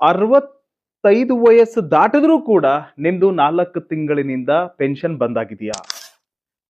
ಅರವತ್ತೈದು ವಯಸ್ಸು ದಾಟಿದ್ರೂ ಕೂಡ ನಿಮ್ದು ನಾಲ್ಕು ತಿಂಗಳಿನಿಂದ ಪೆನ್ಷನ್ ಬಂದಾಗಿದೆಯಾ?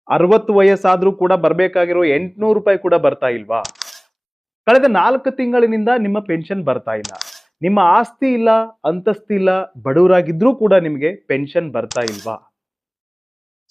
ಅರವತ್ತು ವಯಸ್ಸಾದ್ರೂ ಕೂಡ ಬರಬೇಕಾಗಿರೋ ಎಂಟುನೂರು ರೂಪಾಯಿ ಕೂಡ ಬರ್ತಾ ಇಲ್ವಾ? ಕಳೆದ ನಾಲ್ಕು ತಿಂಗಳಿನಿಂದ ನಿಮ್ಮ ಪೆನ್ಷನ್ ಬರ್ತಾ ಇಲ್ಲ. ನಿಮ್ಮ ಆಸ್ತಿ ಇಲ್ಲ, ಅಂತಸ್ತಿ ಇಲ್ಲ, ಬಡವರಾಗಿದ್ರೂ ಕೂಡ ನಿಮಗೆ ಪೆನ್ಷನ್ ಬರ್ತಾ ಇಲ್ವಾ?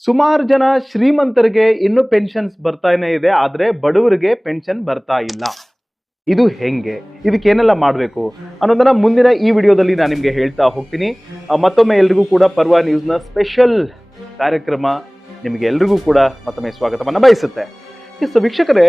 ಸುಮಾರು ಜನ ಶ್ರೀಮಂತರಿಗೆ ಇನ್ನೂ ಪೆನ್ಷನ್ಸ್ ಬರ್ತಾನೆ ಇದೆ, ಆದ್ರೆ ಬಡವರಿಗೆ ಪೆನ್ಷನ್ ಬರ್ತಾ ಇಲ್ಲ. ಇದು ಹೆಂಗೆ? ಇದಕ್ಕೇನೆಲ್ಲ ಮಾಡಬೇಕು? ಅನ್ನೋದನ್ನ ಮುಂದಿನ ಈ ವಿಡಿಯೋದಲ್ಲಿ ನಾನು ನಿಮಗೆ ಹೇಳ್ತಾ ಹೋಗ್ತೀನಿ. ಮತ್ತೊಮ್ಮೆ ಎಲ್ರಿಗೂ ಕೂಡ ಪರ್ವ ನ್ಯೂಸ್ನ ಸ್ಪೆಷಲ್ ಕಾರ್ಯಕ್ರಮ ನಿಮಗೆ ಎಲ್ರಿಗೂ ಕೂಡ ಮತ್ತೊಮ್ಮೆ ಸ್ವಾಗತವನ್ನು ಬಯಸುತ್ತೆ. ಸೊ ವೀಕ್ಷಕರೇ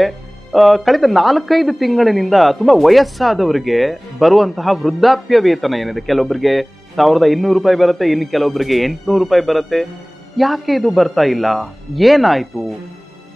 ಕಳೆದ ನಾಲ್ಕೈದು ತಿಂಗಳಿನಿಂದ ತುಂಬಾ ವಯಸ್ಸಾದವರಿಗೆ ಬರುವಂತಹ ವೃದ್ಧಾಪ್ಯ ವೇತನ ಏನಿದೆ? ಕೆಲವೊಬ್ಬರಿಗೆ ಸಾವಿರದ ಇನ್ನೂರು ರೂಪಾಯಿ ಬರುತ್ತೆ, ಇನ್ನು ಕೆಲವೊಬ್ಬರಿಗೆ ಎಂಟುನೂರು ರೂಪಾಯಿ ಬರುತ್ತೆ. ಯಾಕೆ ಇದು ಬರ್ತಾ ಇಲ್ಲ? ಏನಾಯ್ತು?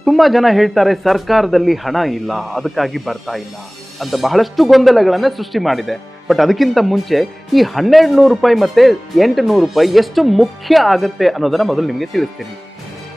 ತುಂಬಾ ಜನ ಹೇಳ್ತಾರೆ ಸರ್ಕಾರದಲ್ಲಿ ಹಣ ಇಲ್ಲ, ಅದಕ್ಕಾಗಿ ಬರ್ತಾ ಇಲ್ಲ. ಅಂತ ಬಹಳಷ್ಟು ಗೊಂದಲಗಳನ್ನು ಸೃಷ್ಟಿ ಮಾಡಿದೆ. ಬಟ್ ಅದಕ್ಕಿಂತ ಮುಂಚೆ ಈ ಹನ್ನೆರಡು ನೂರು ರೂಪಾಯಿ ಮತ್ತೆ ಎಂಟು ನೂರು ರೂಪಾಯಿ ಎಷ್ಟು ಮುಖ್ಯ ಆಗುತ್ತೆ ಅನ್ನೋದನ್ನ ಮೊದಲು ನಿಮಗೆ ತಿಳಿಸ್ತೀನಿ.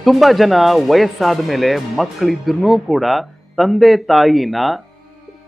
ತುಂಬಾ ಜನ ವಯಸ್ಸಾದ ಮೇಲೆ ಮಕ್ಕಳಿದ್ರೂ ಕೂಡ ತಂದೆ ತಾಯಿನ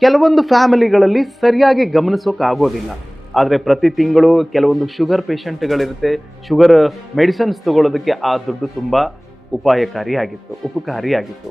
ಕೆಲವೊಂದು ಫ್ಯಾಮಿಲಿಗಳಲ್ಲಿ ಸರಿಯಾಗಿ ಗಮನಿಸೋಕೆ ಆಗೋದಿಲ್ಲ. ಆದರೆ ಪ್ರತಿ ತಿಂಗಳು ಕೆಲವೊಂದು ಶುಗರ್ ಪೇಷಂಟ್ಗಳಿರುತ್ತೆ. ಶುಗರ್ ಮೆಡಿಸಿನ್ಸ್ ತಗೊಳ್ಳೋದಕ್ಕೆ ಆ ದುಡ್ಡು ತುಂಬ ಉಪಾಯಕಾರಿಯಾಗಿತ್ತು, ಉಪಕಾರಿಯಾಗಿತ್ತು.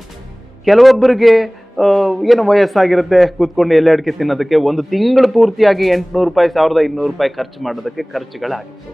ಕೆಲವೊಬ್ಬರಿಗೆ ಏನು ವಯಸ್ಸಾಗಿರುತ್ತೆ? ಕೂತ್ಕೊಂಡು ಎಲೆ ಅಡಿಕೆ ತಿನ್ನೋದಕ್ಕೆ ಒಂದು ತಿಂಗಳು ಪೂರ್ತಿಯಾಗಿ ಎಂಟುನೂರು ರೂಪಾಯಿ, ಸಾವಿರದ ಇನ್ನೂರು ರೂಪಾಯಿ ಖರ್ಚು ಮಾಡೋದಕ್ಕೆ ಖರ್ಚುಗಳಾಗಿತ್ತು.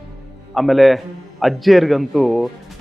ಆಮೇಲೆ ಅಜ್ಜಿಯರಿಗಂತೂ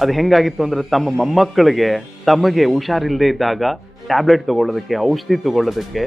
ಅದು ಹೆಂಗಾಗಿತ್ತು ಅಂದರೆ ತಮ್ಮ ಮೊಮ್ಮಕ್ಕಳಿಗೆ ತಮಗೆ ಹುಷಾರಿಲ್ಲದೆ ಇದ್ದಾಗ ಟ್ಯಾಬ್ಲೆಟ್ ತೊಗೊಳ್ಳೋದಕ್ಕೆ, ಔಷಧಿ ತೊಗೊಳ್ಳೋದಕ್ಕೆ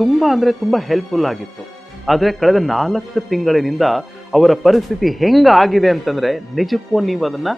ತುಂಬ ಅಂದರೆ ತುಂಬ ಹೆಲ್ಪ್ಫುಲ್ ಆಗಿತ್ತು. ಆದರೆ ಕಳೆದ ನಾಲ್ಕು ತಿಂಗಳಿನಿಂದ ಅವರ ಪರಿಸ್ಥಿತಿ ಹೆಂಗಾಗಿದೆ ಅಂತಂದರೆ ನಿಜಕ್ಕೂ ನೀವು ಅದನ್ನು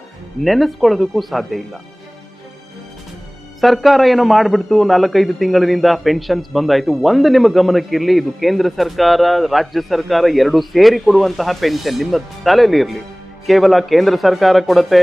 ನೆನೆಸ್ಕೊಳ್ಳೋದಕ್ಕೂ ಸಾಧ್ಯ ಇಲ್ಲ. ಸರ್ಕಾರ ಏನೋ ಮಾಡ್ಬಿಡ್ತು? ನಾಲ್ಕೈದು ತಿಂಗಳಿನಿಂದ ಪೆನ್ಷನ್ಸ್ ಬಂದಾಯಿತು. ಒಂದು ನಿಮ್ಮ ಗಮನಕ್ಕಿರಲಿ, ಇದು ಕೇಂದ್ರ ಸರ್ಕಾರ, ರಾಜ್ಯ ಸರ್ಕಾರ ಎರಡು ಸೇರಿ ಕೊಡುವಂತಹ ಪೆನ್ಷನ್ ನಿಮ್ಮ ತಲೆಯಲ್ಲಿ ಇರಲಿ. ಕೇವಲ ಕೇಂದ್ರ ಸರ್ಕಾರ ಕೊಡುತ್ತೆ,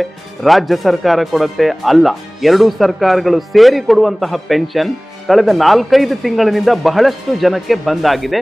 ರಾಜ್ಯ ಸರ್ಕಾರ ಕೊಡುತ್ತೆ ಅಲ್ಲ. ಎರಡೂ ಸರ್ಕಾರಗಳು ಸೇರಿ ಕೊಡುವಂತಹ ಪೆನ್ಷನ್ ಕಳೆದ ನಾಲ್ಕೈದು ತಿಂಗಳಿನಿಂದ ಬಹಳಷ್ಟು ಜನಕ್ಕೆ ಬಂದಾಗಿದೆ.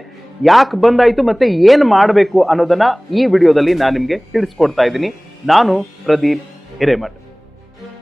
ಯಾಕೆ ಬಂದಾಯಿತು ಮತ್ತೆ ಏನು ಮಾಡಬೇಕು ಅನ್ನೋದನ್ನ ಈ ವಿಡಿಯೋದಲ್ಲಿ ನಾನು ನಿಮಗೆ ತಿಳಿಸ್ಕೊಡ್ತಾ ಇದ್ದೀನಿ. ನಾನು ಪ್ರದೀಪ್ ಹಿರೇಮಠ್.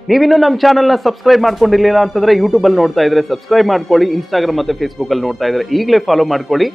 ನೀವಿನ್ನೂ ನಮ್ಮ ಚಾನಲ್ನ ಸಬ್ಸ್ಕ್ರೈಬ್ ಮಾಡ್ಕೊಂಡಿರಲಿಲ್ಲ ಅಂತಂದ್ರೆ ಯೂಟ್ಯೂಬಲ್ಲಿ ನೋಡ್ತಾ ಇದ್ರೆ ಸಬ್ಸ್ಕ್ರೈಬ್ ಮಾಡ್ಕೊಳ್ಳಿ ಇನ್ಸ್ಟಾಗ್ರಾಮ್ ಮತ್ತೆ ಫೇಸ್ಬುಕ್ಕಲ್ಲಿ ನೋಡ್ತಾ ಇದ್ರೆ ಈಗಲೇ ಫಾಲೋ ಮಾಡ್ಕೊಳ್ಳಿ.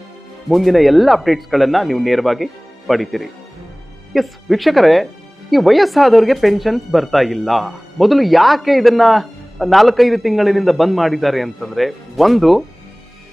ಮುಂದಿನ ಎಲ್ಲ ಅಪ್ಡೇಟ್ಸ್ಗಳನ್ನು ನೀವು ನೇರವಾಗಿ ಪಡಿತೀರಿ. ಎಸ್ ವೀಕ್ಷಕರೇ, ಈ ವಯಸ್ಸಾದವ್ರಿಗೆ ಪೆನ್ಷನ್ಸ್ ಬರ್ತಾ ಇಲ್ಲ. ಮೊದಲು ಯಾಕೆ ಇದನ್ನ ನಾಲ್ಕೈದು ತಿಂಗಳಿನಿಂದ ಬಂದ್ ಮಾಡಿದ್ದಾರೆ ಅಂತಂದ್ರೆ, ಒಂದು,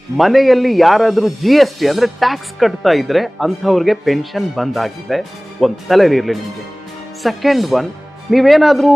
ಮನೆಯಲ್ಲಿ ಯಾರಾದರೂ ಜಿ ಎಸ್ ಟಿ ಅಂದ್ರೆ ಟ್ಯಾಕ್ಸ್ ಕಟ್ತಾ ಇದ್ರೆ ಅಂಥವ್ರಿಗೆ ಪೆನ್ಷನ್ ಬಂದಾಗಿದೆ ಒಂದು ತಲೆಯಲ್ಲಿರಲಿ ನಿಮಗೆ. ಸೆಕೆಂಡ್ ಒನ್ ನೀವೇನಾದರೂ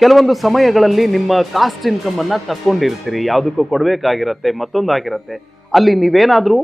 ಕೆಲವೊಂದು ಸಮಯಗಳಲ್ಲಿ ನಿಮ್ಮ ಕಾಸ್ಟ್ ಇನ್ಕಮ್ ಅನ್ನ ತಕ್ಕೊಂಡಿರ್ತೀರಿ. ಯಾವುದಕ್ಕೂ ಕೊಡಬೇಕಾಗಿರತ್ತೆ, ಮತ್ತೊಂದಾಗಿರತ್ತೆ. ಅಲ್ಲಿ ನೀವೇನಾದರೂ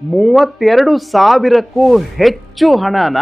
ಮೂವತ್ತೆರಡು ಸಾವಿರಕ್ಕೂ ಹೆಚ್ಚು ಹಣನ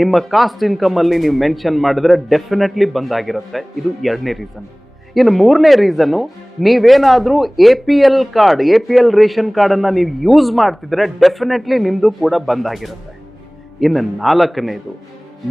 ನಿಮ್ಮ ಕಾಸ್ಟ್ ಇನ್ಕಮ್ ಅಲ್ಲಿ ನೀವು ಮೆನ್ಷನ್ ಮಾಡಿದ್ರೆ ಡೆಫಿನೆಟ್ಲಿ ಬಂದಾಗಿರುತ್ತೆ. ಇದು ಎರಡನೇ ರೀಸನ್. ಇನ್ನು ಮೂರನೇ ರೀಸನ್ ನೀವೇನಾದರೂ A P L card, A P L ration ಕಾರ್ಡನ್ನು ನೀವು ಯೂಸ್ ಮಾಡ್ತಿದ್ರೆ ಡೆಫಿನೆಟ್ಲಿ ನಿಮ್ಮದು ಕೂಡ ಬಂದಾಗಿರುತ್ತೆ. ಇನ್ನು ನಾಲ್ಕನೇದು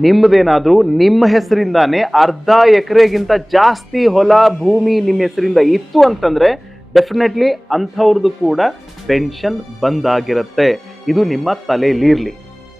ನಿಮ್ಮದೇನಾದರೂ ನಿಮ್ಮ ಹೆಸರಿಂದಾನೇ ಅರ್ಧ ಎಕರೆಗಿಂತ ಜಾಸ್ತಿ ಹೊಲ ಭೂಮಿ ನಿಮ್ಮ ಹೆಸರಿಂದ ಇತ್ತು ಅಂತಂದ್ರೆ ಡೆಫಿನೆಟ್ಲಿ ಅಂಥವ್ರದ್ದು ಕೂಡ ಪೆನ್ಷನ್ ಬಂದಾಗಿರುತ್ತೆ. ಇದು ನಿಮ್ಮ ತಲೆಯಲ್ಲಿರಲಿ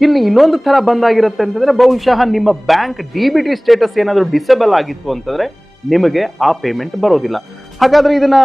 ಇನ್ನು ಇನ್ನೊಂದು ಥರ ಬಂದಾಗಿರುತ್ತೆ ಅಂತಂದರೆ ಬಹುಶಃ ನಿಮ್ಮ bank D B T status ಏನಾದರೂ ಡಿಸೇಬಲ್ ಆಗಿತ್ತು ಅಂತಂದರೆ ನಿಮಗೆ ಆ ಪೇಮೆಂಟ್ ಬರೋದಿಲ್ಲ. ಹಾಗಾದರೆ ಇದನ್ನು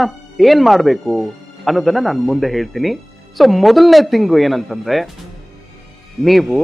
ಏನು ಮಾಡಬೇಕು ಅನ್ನೋದನ್ನು ನಾನು ಮುಂದೆ ಹೇಳ್ತೀನಿ. ಸೊ ಮೊದಲನೇ ತಿಂಗು ಏನಂತಂದರೆ, ನೀವು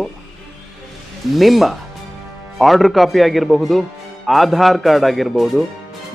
ನಿಮ್ಮ ಆರ್ಡರ್ ಕಾಪಿ ಆಗಿರಬಹುದು, ಆಧಾರ್ ಕಾರ್ಡ್ ಆಗಿರಬಹುದು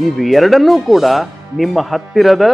ಇವೆರಡನ್ನೂ ಕೂಡ ನಿಮ್ಮ ಹತ್ತಿರದ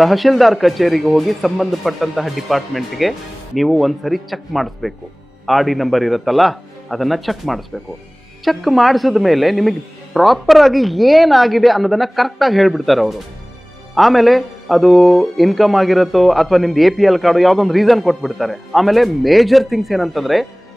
ತಹಶೀಲ್ದಾರ್ ಕಚೇರಿಗೆ ಹೋಗಿ ಸಂಬಂಧಪಟ್ಟಂತಹ ಡಿಪಾರ್ಟ್ಮೆಂಟ್ಗೆ ನೀವು ಒಂದ್ಸರಿ ಚೆಕ್ ಮಾಡಿಸ್ಬೇಕು. ಆರ್ ಡಿ ನಂಬರ್ ಇರುತ್ತಲ್ಲ, ಅದನ್ನ ಚೆಕ್ ಮಾಡಿಸ್ಬೇಕು. ಚೆಕ್ ಮಾಡಿಸಿದ ಮೇಲೆ ನಿಮಗೆ ಪ್ರಾಪರ್ ಆಗಿ ಏನಾಗಿದೆ ಅನ್ನೋದನ್ನ ಕರೆಕ್ಟಾಗಿ ಹೇಳ್ಬಿಡ್ತಾರೆ ಅವರು. ಆಮೇಲೆ ಅದು ಇನ್ಕಮ್ ಆಗಿರುತ್ತೋ ಅಥವಾ ನಿಮ್ದು ಎ ಪಿ ಎಲ್ ಕಾರ್ಡು ಯಾವುದೊಂದು ರೀಸನ್ ಕೊಟ್ಬಿಡ್ತಾರೆ. ಆಮೇಲೆ ಮೇಜರ್ ಥಿಂಗ್ಸ್ ಏನಂತಂದ್ರೆ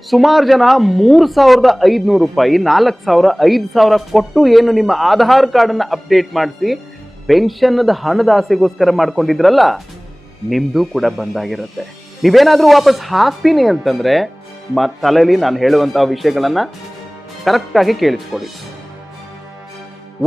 ಸುಮಾರು ಜನ ಮೂರು ಸಾವಿರದ ಐದುನೂರು ರೂಪಾಯಿ, ನಾಲ್ಕು ಸಾವಿರ, ಐದು ಸಾವಿರ ಕೊಟ್ಟು ಏನು ನಿಮ್ಮ ಆಧಾರ್ ಕಾರ್ಡನ್ನು ಅಪ್ಡೇಟ್ ಮಾಡಿಸಿ ಪೆನ್ಷನ್ದ ಹಣದ ಆಸೆಗೋಸ್ಕರ ಮಾಡ್ಕೊಂಡಿದ್ರಲ್ಲ ನಿಮ್ಮದು ಕೂಡ ಬಂದಾಗಿರುತ್ತೆ. ನೀವೇನಾದರೂ ವಾಪಸ್ ಹಾಕ್ತೀನಿ ಅಂತಂದ್ರೆ, ಮ ತಲೆಯಲ್ಲಿ ನಾನು ಹೇಳುವಂತಹ ವಿಷಯಗಳನ್ನು ಕರೆಕ್ಟಾಗಿ ಕೇಳಿಸ್ಕೊಡಿ.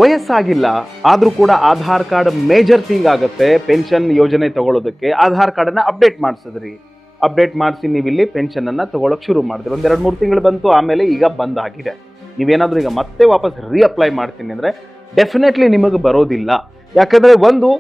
ವಯಸ್ಸಾಗಿಲ್ಲ, ಆದರೂ ಕೂಡ ಆಧಾರ್ ಕಾರ್ಡ್ ಮೇಜರ್ ಥಿಂಗ್ ಆಗುತ್ತೆ, ಪೆನ್ಷನ್ ಯೋಜನೆ ತಗೊಳ್ಳೋದಕ್ಕೆ ಆಧಾರ್ ಕಾರ್ಡನ್ನು ಅಪ್ಡೇಟ್ ಮಾಡಿಸಿದ್ರಿ. ಅಪ್ಡೇಟ್ ಮಾಡಿಸಿ ನೀವು ಇಲ್ಲಿ ಪೆನ್ಷನ್ ಅನ್ನ ತಗೊಳಕ್ ಶುರು ಮಾಡಿದ್ರಿ ಒಂದ್ ಎರಡು ಮೂರು ತಿಂಗಳು ಬಂತು, ಆಮೇಲೆ ಈಗ ಬಂದಾಗಿದೆ ನೀವೇನಾದ್ರೂ ಈಗ ಮತ್ತೆ ವಾಪಸ್ ರೀಅಪ್ಲೈ ಮಾಡ್ತೀನಿ ಅಂದ್ರೆ ಡೆಫಿನೆಟ್ಲಿ ನಿಮಗೆ ಬರೋದಿಲ್ಲ. ಯಾಕಂದ್ರೆ ಒಂದು,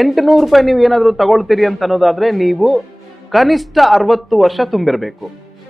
ಎಂಟುನೂರು ರೂಪಾಯಿ ನೀವು ಏನಾದರೂ ತಗೊಳ್ತೀರಿ ಅಂತ ಅನ್ನೋದಾದ್ರೆ ನೀವು ಕನಿಷ್ಠ ಅರವತ್ತು ವರ್ಷ ತುಂಬಿರಬೇಕು.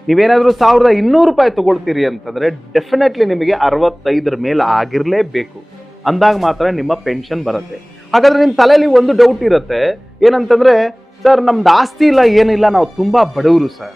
ನೀವೇನಾದರೂ ಸಾವಿರದ ಇನ್ನೂರು ರೂಪಾಯಿ ತಗೊಳ್ತೀರಿ ಅಂತಂದ್ರೆ ಡೆಫಿನೆಟ್ಲಿ ನಿಮಗೆ ಅರವತ್ತೈದರ ಮೇಲೆ ಆಗಿರಲೇಬೇಕು. ಅಂದಾಗ ಮಾತ್ರ ನಿಮ್ಮ ಪೆನ್ಷನ್ ಬರುತ್ತೆ. ಹಾಗಾದ್ರೆ ನಿಮ್ಮ ತಲೆಯಲ್ಲಿ ಒಂದು ಡೌಟ್ ಇರುತ್ತೆ. ಏನಂತಂದ್ರೆ ಸರ್, ನಮ್ದು ಆಸ್ತಿ ಇಲ್ಲ, ಏನಿಲ್ಲ, ನಾವು ತುಂಬ ಬಡವರು ಸರ್.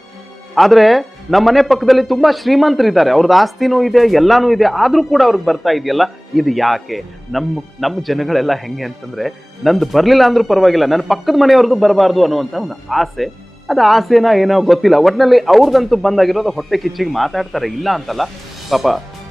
ಆದರೆ ನಮ್ಮ ಮನೆ ಪಕ್ಕದಲ್ಲಿ ತುಂಬ ಶ್ರೀಮಂತರಿದ್ದಾರೆ. ಅವ್ರದ್ದು ಆಸ್ತಿನೂ ಇದೆ, ಎಲ್ಲಾನು ಇದೆ, ಆದರೂ ಕೂಡ ಅವ್ರಿಗೆ ಬರ್ತಾ ಇದೆಯಲ್ಲ, ಇದು ಯಾಕೆ? ನಮ್ಮ ನಮ್ಮ ಜನಗಳೆಲ್ಲ ಹೆಂಗೆ ಅಂತಂದರೆ, ನಂದು ಬರಲಿಲ್ಲ ಅಂದರೂ ಪರವಾಗಿಲ್ಲ, ನನ್ನ ಪಕ್ಕದ ಮನೆಯವ್ರದ್ದು ಬರಬಾರ್ದು ಅನ್ನುವಂಥ ಒಂದು ಆಸೆ. ಅದು ಆಸೆನ ಏನೋ ಗೊತ್ತಿಲ್ಲ. ಒಟ್ಟಿನಲ್ಲಿ ಅವ್ರದ್ದಂತೂ ಬಂದಾಗಿರೋದು ಹೊಟ್ಟೆ ಕಿಚ್ಚಿಗೆ ಮಾತಾಡ್ತಾರೆ, ಇಲ್ಲ ಅಂತಲ್ಲ. ಪಾಪ,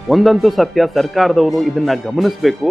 ಒಂದಂತೂ ಸತ್ಯ, ಸರ್ಕಾರದವರು ಇದನ್ನ ಗಮನಿಸಬೇಕು.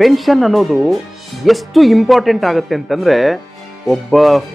ಪೆನ್ಷನ್ ಅನ್ನೋದು ಎಷ್ಟು ಇಂಪಾರ್ಟೆಂಟ್ ಆಗುತ್ತೆ ಅಂತಂದ್ರೆ ಒಬ್ಬ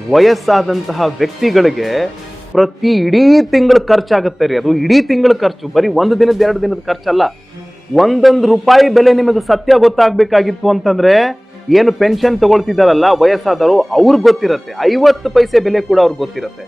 ವಯಸ್ಸಾದಂತಹ ವ್ಯಕ್ತಿಗಳಿಗೆ ಪ್ರತಿ ಇಡೀ ತಿಂಗಳ ಖರ್ಚಾಗತ್ತೆ ರೀ. ಅದು ಇಡೀ ತಿಂಗಳ ಖರ್ಚು. ಬರೀ ಒಂದು ದಿನದ, ಎರಡು ದಿನದ ಖರ್ಚಲ್ಲ. ಒಂದೊಂದು ರೂಪಾಯಿ ಬೆಲೆ ನಿಮಗೆ ಸತ್ಯ ಗೊತ್ತಾಗಬೇಕಾಗಿತ್ತು ಅಂತಂದ್ರೆ ಏನು ಪೆನ್ಷನ್ ತಗೊಳ್ತಿದ್ದಾರಲ್ಲ, ವಯಸ್ಸಾದವರು ಅವ್ರಿಗೆ ಗೊತ್ತಿರತ್ತೆ. ಐವತ್ತು ಪೈಸೆ ಬೆಲೆ ಕೂಡ ಅವ್ರಿಗೆ ಗೊತ್ತಿರತ್ತೆ.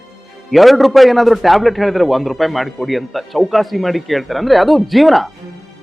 ಎರಡು ರೂಪಾಯಿ ಏನಾದರೂ ಟ್ಯಾಬ್ಲೆಟ್ ಹೇಳಿದ್ರೆ ಒಂದು ರೂಪಾಯಿ ಮಾಡಿ ಕೊಡಿ ಅಂತ ಚೌಕಾಸಿ ಮಾಡಿ ಕೇಳ್ತಾರೆ. ಅಂದ್ರೆ ಅದು ಜೀವನ.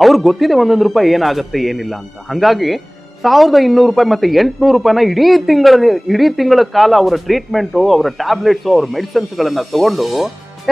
ಅವ್ರಿಗೆ ಗೊತ್ತಿದೆ ಒಂದೊಂದು ರೂಪಾಯಿ ಏನಾಗುತ್ತೆ, ಏನಿಲ್ಲ ಅಂತ. ಹಂಗಾಗಿ ಸಾವಿರದ ಇನ್ನೂರು ರೂಪಾಯಿ ಮತ್ತೆ ಎಂಟುನೂರು ರೂಪಾಯಿನ ಇಡೀ ತಿಂಗಳ ಇಡೀ ತಿಂಗಳ ಕಾಲ ಅವರ ಟ್ರೀಟ್ಮೆಂಟು ಅವರ ಟ್ಯಾಬ್ಲೆಟ್ಸು ಅವ್ರ ಮೆಡಿಸಿನ್ಸ್ಗಳನ್ನು ತಗೊಂಡು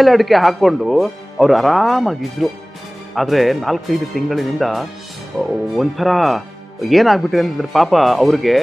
ಎಲ್ಲ ಅಡಿಕೆ ಹಾಕ್ಕೊಂಡು ಅವ್ರು ಆರಾಮಾಗಿದ್ರು. ಆದರೆ ನಾಲ್ಕೈದು ತಿಂಗಳಿನಿಂದ ಒಂಥರ ಏನಾಗ್ಬಿಟ್ಟಿದೆ ಅಂತಂದ್ರೆ ಪಾಪ ಅವ್ರಿಗೆ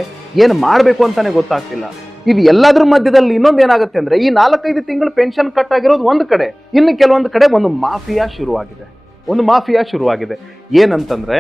ಏನು ಮಾಡಬೇಕು ಅಂತಾನೆ ಗೊತ್ತಾಗ್ತಿಲ್ಲ. ಇದು ಎಲ್ಲದ್ರ ಮಧ್ಯದಲ್ಲಿ ಇನ್ನೊಂದು ಏನಾಗುತ್ತೆ ಅಂದ್ರೆ ಈ ನಾಲ್ಕೈದು ತಿಂಗಳು ಪೆನ್ಷನ್ ಕಟ್ ಆಗಿರೋದು ಒಂದು ಕಡೆ, ಇನ್ನು ಕೆಲವೊಂದು ಕಡೆ ಒಂದು ಮಾಫಿಯಾ ಶುರುವಾಗಿದೆ. ಒಂದು ಮಾಫಿಯಾ ಶುರುವಾಗಿದೆ. ಏನಂತಂದ್ರೆ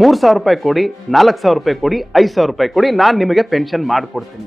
ಮೂರ್ ಸಾವಿರ ರೂಪಾಯಿ ಕೊಡಿ, ನಾಲ್ಕು ಸಾವಿರ ರೂಪಾಯಿ ಕೊಡಿ, ಐದು ಸಾವಿರ ರೂಪಾಯಿ ಕೊಡಿ, ನಾನು ನಿಮಗೆ ಪೆನ್ಷನ್ ಮಾಡಿಕೊಡ್ತೀನಿ.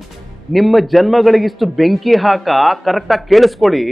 ನಿಮ್ಮ ಜನ್ಮಗಳಿಗಿಷ್ಟು ಬೆಂಕಿ ಹಾಕ ಕರೆಕ್ಟಾಗಿ ಕೇಳಿಸ್ಕೊಡಿ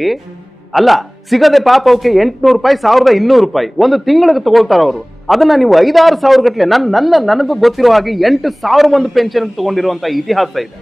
ಅಲ್ಲ, ಸಿಗದೆ ಪಾಪ ಅವಕ್ಕೆ ಎಂಟುನೂರು ರೂಪಾಯಿ, ಸಾವಿರದ ಇನ್ನೂರು ರೂಪಾಯಿ. ಒಂದು ತಿಂಗಳಿಗೆ ತಗೊಳ್ತಾರ ಅವರು. ಅದನ್ನ ನೀವು ಐದಾರು ಸಾವಿರ ಗಟ್ಟಲೆ ನನ್ನ ನನ್ನ, ನನಗೂ ಗೊತ್ತಿರೋ ಹಾಗೆ ಎಂಟು ಸಾವಿರ ಒಂದು ಪೆನ್ಷನ್ ತಗೊಂಡಿರುವಂತ ಇತಿಹಾಸ ಇದೆ.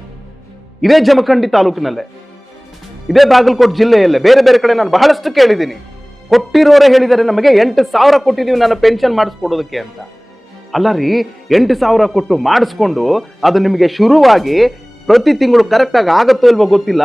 ಇದೇ ಜಮಖಂಡಿ ತಾಲೂಕಿನಲ್ಲೇ. ಇದೇ ಬಾಗಲಕೋಟೆ ಜಿಲ್ಲೆಯಲ್ಲೇ. ಬೇರೆ ಬೇರೆ ಕಡೆ ನಾನು ಬಹಳಷ್ಟು ಕೇಳಿದ್ದೀನಿ. ಕೊಟ್ಟಿರೋರೇ ಹೇಳಿದ್ದಾರೆ ನಮಗೆ ಎಂಟು ಸಾವಿರ ಕೊಟ್ಟಿದ್ದೀವಿ ನಾನು ಪೆನ್ಷನ್ ಮಾಡಿಸ್ಕೊಡೋದಕ್ಕೆ ಅಂತ. ಅಲ್ಲ ರೀ ಎಂಟು ಸಾವಿರ ಕೊಟ್ಟು ಮಾಡಿಸ್ಕೊಂಡು ಅದು ನಿಮಗೆ ಶುರುವಾಗಿ ಪ್ರತಿ ತಿಂಗಳು ಕರೆಕ್ಟಾಗಿ ಆಗುತ್ತೋ ಇಲ್ವೋ ಗೊತ್ತಿಲ್ಲ.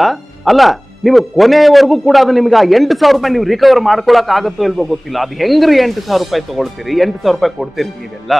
ಅಲ್ಲ, ನೀವು ಕೊನೆಯವರೆಗೂ ಕೂಡ ಅದು ನಿಮಗೆ ಆ ಎಂಟು ಸಾವಿರ ರೂಪಾಯಿ ನೀವು ರಿಕವರ್ ಮಾಡ್ಕೊಳಕ್ ಆಗುತ್ತೋ ಇಲ್ವೋ ಗೊತ್ತಿಲ್ಲ. ಅದು ಹೆಂಗ್ರಿ ಎಂಟು ಸಾವಿರ ರೂಪಾಯಿ ತಗೊಳ್ತೀರಿ? ಎಂಟು ಸಾವಿರ ರೂಪಾಯಿ ಕೊಡ್ತೀರಿ ನೀವೆಲ್ಲ?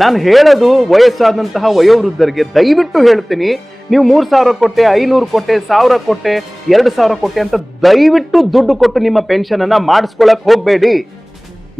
ನಾನು ಹೇಳೋದು ವಯಸ್ಸಾದಂತಹ ವಯೋವೃದ್ಧರಿಗೆ ದಯವಿಟ್ಟು ಹೇಳ್ತೀನಿ, ನೀವು ಮೂರು ಸಾವಿರ ಕೊಟ್ಟೆ, ಐನೂರು ಕೊಟ್ಟೆ, ಸಾವಿರ ಕೊಟ್ಟೆ, ಎರಡು ಸಾವಿರ ಕೊಟ್ಟೆ ಅಂತ ದಯವಿಟ್ಟು ದುಡ್ಡು ಕೊಟ್ಟು ನಿಮ್ಮ ಪೆನ್ಷನ್ ಅನ್ನ ಮಾಡಿಸ್ಕೊಳಕ್ ಹೋಗ್ಬೇಡಿ.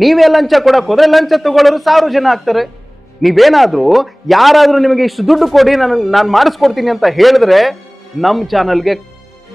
ನೀವೇ ಲಂಚ ಕೊಡಕ್ ಹೋದ್ರೆ ಲಂಚ ತಗೊಳ್ಳೋರು ಸಾವಿರ ಜನ ಆಗ್ತಾರೆ. ನೀವೇನಾದ್ರೂ ಯಾರಾದ್ರೂ ನಿಮಗೆ ಇಷ್ಟು ದುಡ್ಡು ಕೊಡಿ, ನಾನು ನಾನು ಮಾಡಿಸ್ಕೊಡ್ತೀನಿ ಅಂತ ಹೇಳಿದ್ರೆ ನಮ್ಮ ಚಾನಲ್ಗೆ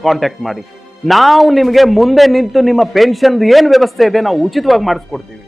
ಕಾಂಟ್ಯಾಕ್ಟ್ ಮಾಡಿ. ನಾವು ನಿಮಗೆ ಮುಂದೆ ನಿಂತು ನಿಮ್ಮ ಪೆನ್ಷನ್ ಏನ್ ವ್ಯವಸ್ಥೆ ಇದೆ ನಾವು ಉಚಿತವಾಗಿ ಮಾಡಿಸ್ಕೊಡ್ತೀವಿ.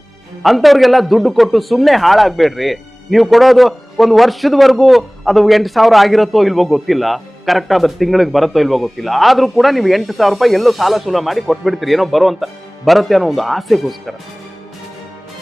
ಅಂಥವ್ರಿಗೆಲ್ಲ ದುಡ್ಡು ಕೊಟ್ಟು ಸುಮ್ಮನೆ ಹಾಳಾಗ್ಬೇಡ್ರಿ. ನೀವು ಕೊಡೋದು ಒಂದು ವರ್ಷದವರೆಗೂ ಅದು ಎಂಟು ಸಾವಿರ ಆಗಿರುತ್ತೋ ಇಲ್ವೋ ಗೊತ್ತಿಲ್ಲ. ಕರೆಕ್ಟ್ ಆದ ತಿಂಗಳಿಗೆ ಬರುತ್ತೋ ಇಲ್ವೋ ಗೊತ್ತಿಲ್ಲ. ಆದ್ರೂ ಕೂಡ ನೀವು ಎಂಟು ಸಾವಿರ ರೂಪಾಯಿ ಎಲ್ಲೋ ಸಾಲ ಸೂಲ ಮಾಡಿ ಕೊಟ್ಬಿಡ್ತೀರಿ. ಏನೋ ಬರುವಂತ ಬರುತ್ತೆ ಅನ್ನೋ ಒಂದು ಆಸೆಗೋಸ್ಕರ.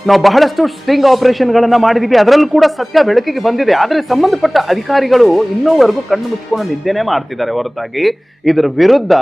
ನಾವು ಬಹಳಷ್ಟು ಸ್ಟಿಂಗ್ ಆಪರೇಷನ್ಗಳನ್ನು ಮಾಡಿದೀವಿ. ಅದರಲ್ಲೂ ಕೂಡ ಸತ್ಯ ಬೆಳಕಿಗೆ ಬಂದಿದೆ. ಆದರೆ ಸಂಬಂಧಪಟ್ಟ ಅಧಿಕಾರಿಗಳು ಇನ್ನೂವರೆಗೂ ಕಣ್ಣು ಮುಚ್ಕೊಂಡು ನಿದ್ದೆನೆ ಮಾಡ್ತಿದ್ದಾರೆ ಹೊರತಾಗಿ. ಇದರ ವಿರುದ್ಧ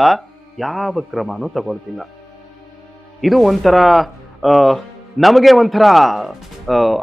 ಯಾವ ಕ್ರಮನೂ ತಗೊಳ್ತಿಲ್ಲ. ಇದು ಒಂಥರ ನಮಗೆ ಒಂಥರ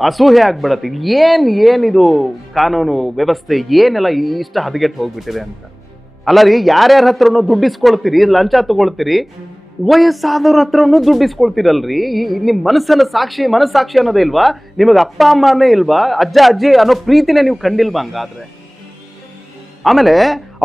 ಅಸೂಹೆ ಆಗ್ಬಿಡತ್ತೆ. ಏನ್ ಏನಿದು ಕಾನೂನು ವ್ಯವಸ್ಥೆ, ಏನೆಲ್ಲ ಇಷ್ಟ ಹದಗೆಟ್ಟು ಹೋಗ್ಬಿಟ್ಟಿದೆ ಅಂತ. ಅಲ್ಲ ರೀ, ಯಾರ್ಯಾರ ಹತ್ರನೂ ದುಡ್ಡಿಸ್ಕೊಳ್ತೀರಿ ಲಂಚ ತಗೊಳ್ತೀರಿ ವಯಸ್ಸಾದವ್ರ ಹತ್ರನೂ ದುಡ್ಡಿಸ್ಕೊಳ್ತೀರಲ್ರಿ? ಈ ಈ ನಿಮ್ ಮನಸ್ಸನ್ನ ಸಾಕ್ಷಿ ಮನಸ್ಸಾಕ್ಷಿ ಅನ್ನೋದೇ ಇಲ್ವಾ? ನಿಮಗೆ ಅಪ್ಪ ಅಮ್ಮನೇ ಇಲ್ವಾ? ಅಜ್ಜ, ಅಜ್ಜಿ ಅನ್ನೋ ಪ್ರೀತಿನೇ ನೀವು ಕಂಡಿಲ್ವಾ ಹಂಗಾದ್ರೆ? ಆಮೇಲೆ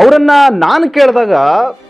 ಅವರನ್ನ ನಾನು ಕೇಳಿದಾಗ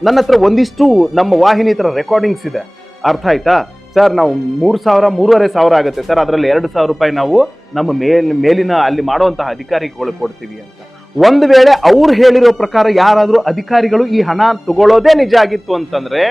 ನನ್ನ ಹತ್ರ ಒಂದಿಷ್ಟು ನಮ್ಮ ವಾಹಿನಿ ಹತ್ರ ರೆಕಾರ್ಡಿಂಗ್ಸ್ ಇದೆ. ಅರ್ಥ ಆಯ್ತಾ? ಸರ್, ನಾವು ಮೂರು ಸಾವಿರ, ಮೂರುವರೆ ಸಾವಿರ ಆಗುತ್ತೆ. ಸರ್, ಅದರಲ್ಲಿ ಎರಡು ಸಾವಿರ ರೂಪಾಯಿ ನಾವು ನಮ್ಮ ಮೇಲ್ ಮೇಲಿನ ಅಲ್ಲಿ ಮಾಡುವಂತಹ ಅಧಿಕಾರಿಗಳು ಕೊಡ್ತೀವಿ ಅಂತ. ಒಂದು ವೇಳೆ ಅವ್ರು ಹೇಳಿರೋ ಪ್ರಕಾರ ಯಾರಾದರೂ ಅಧಿಕಾರಿಗಳು ಈ ಹಣ ತಗೊಳ್ಳೋದೇ ನಿಜ ಆಗಿತ್ತು ಅಂತಂದ್ರೆ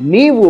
ನೀವು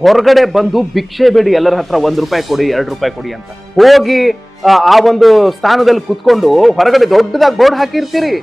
ಹೊರಗಡೆ ಬಂದು ಭಿಕ್ಷೆ ಬೇಡಿ ಎಲ್ಲರ ಹತ್ರ ಒಂದ್ ರೂಪಾಯಿ ಕೊಡಿ ಎರಡು ರೂಪಾಯಿ ಕೊಡಿ ಅಂತ. ಹೋಗಿ ಆ, ಒಂದು ಸ್ಥಾನದಲ್ಲಿ ಕುತ್ಕೊಂಡು ಹೊರಗಡೆ ದೊಡ್ಡದಾಗಿ ಬೋರ್ಡ್ ಹಾಕಿರ್ತೀರಿ.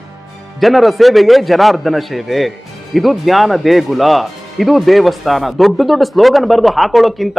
ಜನರ ಸೇವೆಯೇ ಜನಾರ್ದನ ಸೇವೆ. ಇದು ಜ್ಞಾನ ದೇಗುಲ ಇದು ದೇವಸ್ಥಾನ. ದೊಡ್ಡ ದೊಡ್ಡ ಸ್ಲೋಗನ್ ಬರೆದು ಹಾಕೊಳ್ಳೋಕ್ಕಿಂತ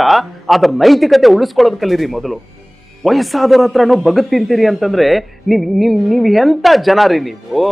ಅದರ ನೈತಿಕತೆ ಉಳಿಸ್ಕೊಳ್ಳೋದು ಕಲೀರಿ ಮೊದಲು. ವಯಸ್ಸಾದವ್ರ ಹತ್ರನೂ ಬಗತ್ ತಿಂತೀರಿ ಅಂತಂದ್ರೆ ನೀವು ನೀವ್ ನೀವು ಎಂತ ಜನ ರೀ ನೀವು?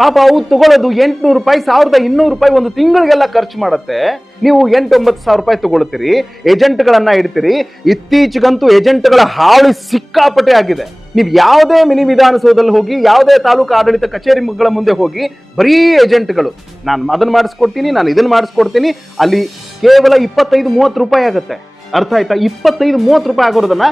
ಪಾಪ ಅವು ತಗೊಳ್ಳೋದು ಎಂಟ್ನೂರು ರೂಪಾಯಿ, ಸಾವಿರದ ಇನ್ನೂರು ರೂಪಾಯಿ ಒಂದು ತಿಂಗಳಿಗೆಲ್ಲ ಖರ್ಚು ಮಾಡುತ್ತೆ. ನೀವು ಎಂಟು ಒಂಬತ್ತು ಸಾವಿರ ರೂಪಾಯಿ ತಗೊಳ್ತೀರಿ, ಏಜೆಂಟ್ಗಳನ್ನ ಇಡ್ತೀರಿ, ಇತ್ತೀಚೆಗಂತೂ ಏಜೆಂಟ್ಗಳ ಹಾಳು ಸಿಕ್ಕಾಪಟ್ಟೆ ಆಗಿದೆ. ನೀವು ಯಾವುದೇ ಮಿನಿ ವಿಧಾನಸೌಧದಲ್ಲಿ ಹೋಗಿ, ಯಾವುದೇ ತಾಲೂಕು ಆಡಳಿತ ಕಚೇರಿಗಳ ಮುಂದೆ ಹೋಗಿ, ಬರೀ ಏಜೆಂಟ್ಗಳು. ನಾನು ಅದನ್ನ ಮಾಡಿಸ್ಕೊಡ್ತೀನಿ, ನಾನು ಇದನ್ನ ಮಾಡಿಸ್ಕೊಡ್ತೀನಿ, ಅಲ್ಲಿ ಕೇವಲ ಇಪ್ಪತ್ತೈದು, ಮೂವತ್ತು ರೂಪಾಯಿ ಆಗುತ್ತೆ. ಅರ್ಥ ಆಯ್ತಾ? ಇಪ್ಪತ್ತೈದು, ಮೂವತ್ತು ರೂಪಾಯಿ ಆಗೋದನ್ನ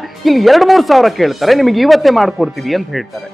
ಇಲ್ಲಿ ಎರಡು, ಮೂರು ಸಾವಿರ ಕೇಳ್ತಾರೆ, ನಿಮಗೆ ಇವತ್ತೇ ಮಾಡ್ಕೊಡ್ತೀವಿ ಅಂತ ಹೇಳ್ತಾರೆ.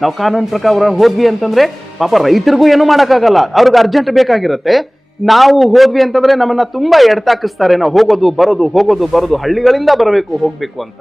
ನಾವು ಕಾನೂನು ಪ್ರಕಾರ ಹೋದ್ವಿ ಅಂತಂದ್ರೆ ಪಾಪ ರೈತರಿಗೂ ಏನು ಮಾಡೋಕ್ಕಾಗಲ್ಲ. ಅವ್ರಿಗೆ ಅರ್ಜೆಂಟ್ ಬೇಕಾಗಿರುತ್ತೆ. ನಾವು ಹೋದ್ವಿ ಅಂತಂದ್ರೆ ನಮ್ಮನ್ನ ತುಂಬಾ ಎಡತಾಕಿಸ್ತಾರೆ. ನಾವು ಹೋಗೋದು, ಬರೋದು ಹೋಗೋದು, ಬರೋದು, ಹಳ್ಳಿಗಳಿಂದ ಬರಬೇಕು, ಹೋಗ್ಬೇಕು ಅಂತ.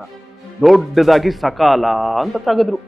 ದೊಡ್ಡದಾಗಿ ಸಕಾಲ ಅಂತ ತೆಗೆದ್ರು.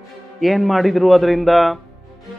ಏನ್ ಮಾಡಿದ್ರು ಅದರಿಂದ?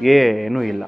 ಏನೂ ಇಲ್ಲ.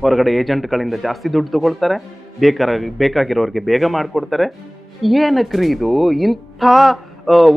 ಹೊರಗಡೆ ಏಜೆಂಟ್ಗಳಿಂದ ಜಾಸ್ತಿ ದುಡ್ಡು ತಗೊಳ್ತಾರೆ. ಬೇಕಾರ, ಬೇಕಾಗಿರೋರಿಗೆ ಬೇಗ ಮಾಡಿಕೊಡ್ತಾರೆ. ಏನಕ್ರಿ ಇದು? ಇಂಥ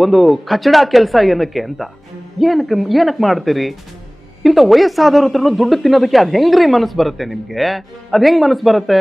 ಒಂದು ಕಚಡ ಕೆಲಸ ಏನಕ್ಕೆ ಅಂತ? ಏನಕ್ಕೆ ಏನಕ್ಕೆ ಮಾಡ್ತೀರಿ? ಇಂಥ ವಯಸ್ಸಾದವ್ರ ಹತ್ರನು ದುಡ್ಡು ತಿನ್ನೋದಕ್ಕೆ ಅದು ಹೆಂಗ್ರಿ ಮನಸ್ಸು ಬರುತ್ತೆ ನಿಮಗೆ? ಅದು ಹೆಂಗ್ ಮನಸ್ಸು ಬರುತ್ತೆ?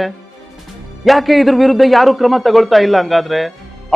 ಯಾಕೆ ಇದ್ರ ವಿರುದ್ಧ ಯಾರು ಕ್ರಮ ತಗೊಳ್ತಾ ಇಲ್ಲ ಹಂಗಾದ್ರೆ?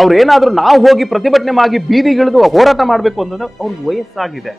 ಅವ್ರು ಏನಾದ್ರೂ ನಾವು ಹೋಗಿ ಪ್ರತಿಭಟನೆ ಮಾಡಿ ಬೀದಿಗಿಳಿದು ಹೋರಾಟ ಮಾಡಬೇಕು ಅಂತಂದ್ರೆ ಅವ್ರಿಗೆ ವಯಸ್ಸಾಗಿದೆ.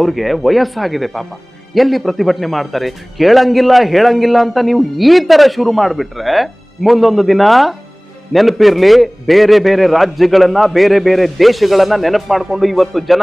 ಅವ್ರಿಗೆ ವಯಸ್ಸಾಗಿದೆ ಪಾಪ. ಎಲ್ಲಿ ಪ್ರತಿಭಟನೆ ಮಾಡ್ತಾರೆ? ಕೇಳಂಗಿಲ್ಲ, ಹೇಳಂಗಿಲ್ಲ ಅಂತ ನೀವು ಈ ತರ ಶುರು ಮಾಡ್ಬಿಟ್ರೆ ಮುಂದೊಂದು ದಿನ ನೆನಪಿರ್ಲಿ, ಬೇರೆ ಬೇರೆ ರಾಜ್ಯಗಳನ್ನ, ಬೇರೆ ಬೇರೆ ದೇಶಗಳನ್ನ ನೆನಪು ಮಾಡ್ಕೊಂಡು ಇವತ್ತು ಜನ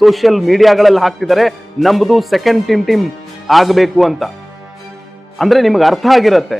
ಸೋಷಿಯಲ್ ಮೀಡಿಯಾಗಳಲ್ಲಿ ಹಾಕ್ತಿದ್ದಾರೆ ನಮ್ಮದು ಸೆಕೆಂಡ್ ಟೀಮ್ ಟೀಮ್ ಆಗಬೇಕು ಅಂತ. ಅಂದರೆ ನಿಮಗೆ ಅರ್ಥ ಆಗಿರುತ್ತೆ.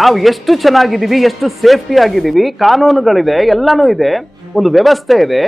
ನಾವು ಎಷ್ಟು ಚೆನ್ನಾಗಿದ್ದೀವಿ, ಎಷ್ಟು ಸೇಫ್ಟಿ ಆಗಿದ್ದೀವಿ, ಕಾನೂನುಗಳಿದೆ, ಎಲ್ಲನೂ ಇದೆ, ಒಂದು ವ್ಯವಸ್ಥೆ ಇದೆ.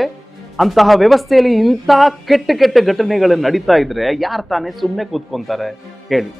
ಅಂತಹ ವ್ಯವಸ್ಥೆಯಲ್ಲಿ ಇಂತಹ ಕೆಟ್ಟ ಕೆಟ್ಟ ಘಟನೆಗಳು ನಡೀತಾ ಇದ್ರೆ ಯಾರು ತಾನೇ ಸುಮ್ಮನೆ ಕೂತ್ಕೊಂತಾರೆ? ಹೇಳಿ.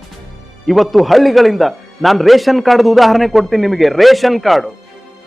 ಇವತ್ತು ಹಳ್ಳಿಗಳಿಂದ ನಾನು ರೇಷನ್ ಕಾರ್ಡ್ ಉದಾಹರಣೆ ಕೊಡ್ತೀನಿ ನಿಮಗೆ, ರೇಷನ್ ಕಾರ್ಡು.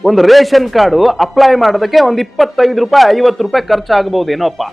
ಒಂದು ರೇಷನ್ ಕಾರ್ಡು ಅಪ್ಲೈ ಮಾಡೋದಕ್ಕೆ ಒಂದು ಇಪ್ಪತ್ತೈದು ರೂಪಾಯಿ, ಐವತ್ತು ರೂಪಾಯಿ ಖರ್ಚಾಗಬಹುದು ಏನೋಪ್ಪ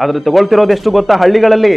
ಆದ್ರೆ ತಗೊಳ್ತಿರೋದು ಎಷ್ಟು ಗೊತ್ತಾ? ಹಳ್ಳಿಗಳಲ್ಲಿ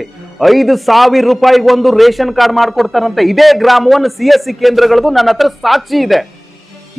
ಐದು ಸಾವಿರ ರೂಪಾಯಿಗೆ ಒಂದು ರೇಷನ್ ಕಾರ್ಡ್ ಮಾಡ್ಕೊಡ್ತಾರಂತೆ. ಇದೇ ಗ್ರಾಮವನ್ನು ಸಿ ಎಸ್ ಸಿ ಕೇಂದ್ರಗಳದು ನನ್ನ ಹತ್ರ ಸಾಕ್ಷಿ ಇದೆ.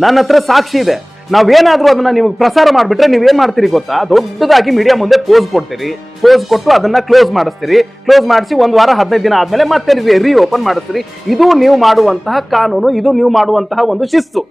ನನ್ನ ಹತ್ರ ಸಾಕ್ಷಿ ಇದೆ. ನಾವೇನಾದ್ರೂ ಅದನ್ನ ನಿಮಗೆ ಪ್ರಸಾರ ಮಾಡ್ಬಿಟ್ರೆ ನೀವೇನ್ ಮಾಡ್ತೀರಿ ಗೊತ್ತಾ? ದೊಡ್ಡದಾಗಿ ಮೀಡಿಯಾ ಮುಂದೆ ಪೋಸ್ ಕೊಡ್ತೀರಿ. ಪೋಸ್ ಕೊಟ್ಟು ಅದನ್ನ ಕ್ಲೋಸ್ ಮಾಡಿಸ್ತೀರಿ. ಕ್ಲೋಸ್ ಮಾಡಿಸಿ ಒಂದ್ ವಾರ, ಹದಿನೈದು ದಿನ ಆದ್ಮೇಲೆ ಮತ್ತೆ ರೀ ಓಪನ್ ಮಾಡಿಸ್ತೀರಿ. ಇದು ನೀವು ಮಾಡುವಂತಹ ಕಾನೂನು, ಇದು ನೀವು ಮಾಡುವಂತಹ ಒಂದು ಶಿಸ್ತು.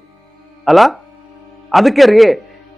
ಅಲ್ಲ? ಅದಕ್ಕೆ ರೀ,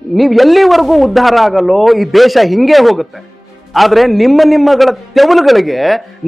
ನೀವು ಎಲ್ಲಿವರೆಗೂ ಉದ್ಧಾರ ಆಗಲ್ಲೋ, ಈ ದೇಶ ಹಿಂಗೆ ಹೋಗುತ್ತೆ. ಆದ್ರೆ ನಿಮ್ಮ ನಿಮ್ಮಗಳ ತೆವಲುಗಳಿಗೆ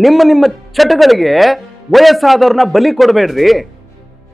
ನಿಮ್ಮ ನಿಮ್ಮ ಚಟಗಳಿಗೆ ವಯಸ್ಸಾದವ್ರನ್ನ ಬಲಿ ಕೊಡಬೇಡ್ರಿ.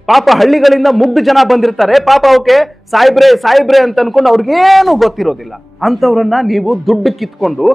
ಪಾಪ ಹಳ್ಳಿಗಳಿಂದ ಮುಗ್ಧ ಜನ ಬಂದಿರ್ತಾರೆ. ಪಾಪ ಅವಕ್ಕೆ ಸಾಯಿಬ್ರೆ ಸಾಯಿಬ್ರೆ ಅಂತ ಅನ್ಕೊಂಡು ಅವ್ರಿಗೇನು ಗೊತ್ತಿರೋದಿಲ್ಲ. ಅಂಥವ್ರನ್ನ ನೀವು ದುಡ್ಡು ಕಿತ್ಕೊಂಡು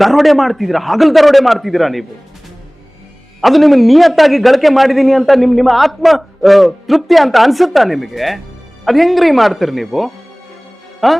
ದರೋಡೆ ಮಾಡ್ತಿದ್ದೀರಾ, ಹಗಲು ದರೋಡೆ ಮಾಡ್ತಿದ್ದೀರಾ ನೀವು. ಅದು ನಿಮ್ಮ ನಿಯತ್ತಾಗಿ ಗಳಿಕೆ ಮಾಡಿದ್ದೀನಿ ಅಂತ ನಿಮ್ ನಿಮ್ಮ ಆತ್ಮ ತೃಪ್ತಿ ಅಂತ ಅನ್ಸುತ್ತಾ ನಿಮಗೆ? ಅದು ಹೆಂಗ್ರಿ ಮಾಡ್ತೀರಿ ನೀವು? ಆ?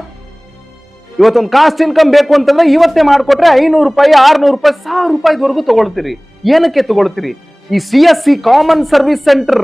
ಇವತ್ತೊಂದು ಕಾಸ್ಟ್ ಇನ್ಕಮ್ ಬೇಕು ಅಂತಂದ್ರೆ ಇವತ್ತೇ ಮಾಡ್ಕೊಟ್ರೆ ಐನೂರು ರೂಪಾಯಿ, ಆರ್ನೂರು ರೂಪಾಯಿ, ಸಾವಿರ ರೂಪಾಯಿವರೆಗೂ ತಗೊಳ್ತೀರಿ. ಏನಕ್ಕೆ ತಗೊಳ್ತೀರಿ? ಈ C S C common service centre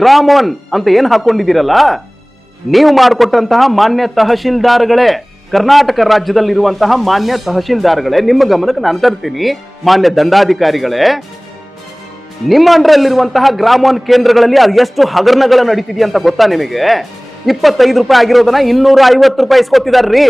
Grama One ಅಂತ ಏನ್ ಹಾಕೊಂಡಿದ್ದೀರಲ್ಲ? ನೀವು ಮಾಡಿಕೊಟ್ಟಂತಹ ಮಾನ್ಯ ತಹಶೀಲ್ದಾರ್ಗಳೇ, ಕರ್ನಾಟಕ ರಾಜ್ಯದಲ್ಲಿರುವಂತಹ ಮಾನ್ಯ ತಹಶೀಲ್ದಾರ್ಗಳೇ, ನಿಮ್ಮ ಗಮನಕ್ಕೆ ನಾನು ತರ್ತೀನಿ. ಮಾನ್ಯ ದಂಡಾಧಿಕಾರಿಗಳೇ, ನಿಮ್ಮ ಅಂಡ್ರಲ್ಲಿರುವಂತಹ ಗ್ರಾಮೋನ್ ಕೇಂದ್ರಗಳಲ್ಲಿ ಅದು ಎಷ್ಟು ಹಗರಣಗಳು ನಡೀತಿದೆಯಂತ ಗೊತ್ತಾ ನಿಮಗೆ? ಇಪ್ಪತ್ತೈದು ರೂಪಾಯಿ ಆಗಿರೋದನ್ನ ಇನ್ನೂರ ಐವತ್ತು ರೂಪಾಯಿ ಇಸ್ಕೊತಿದಾರ್ರಿ.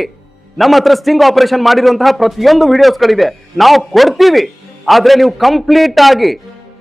ನಮ್ಮ ಹತ್ರ ಸ್ಟಿಂಗ್ ಆಪರೇಷನ್ ಮಾಡಿರುವಂತಹ ಪ್ರತಿಯೊಂದು ವಿಡಿಯೋಸ್ಗಳಿದೆ ನಾವು ಕೊಡ್ತೀವಿ. ಆದ್ರೆ ನೀವು ಕಂಪ್ಲೀಟ್ ಆಗಿ